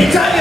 Italian!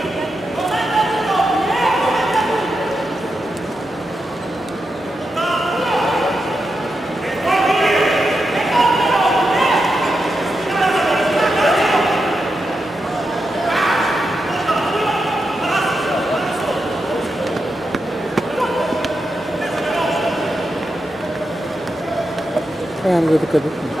हमें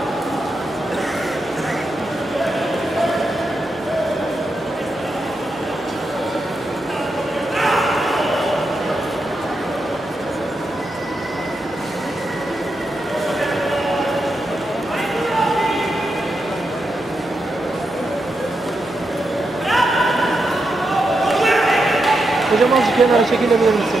Hocam azıcık kenara çekilebilir misin?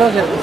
Gracias.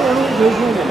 onu gözlüğüne